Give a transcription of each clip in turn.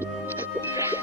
Thank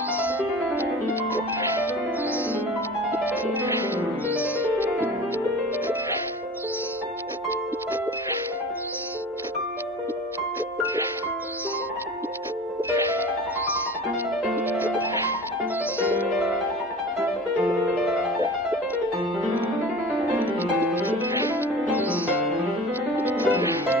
Amen.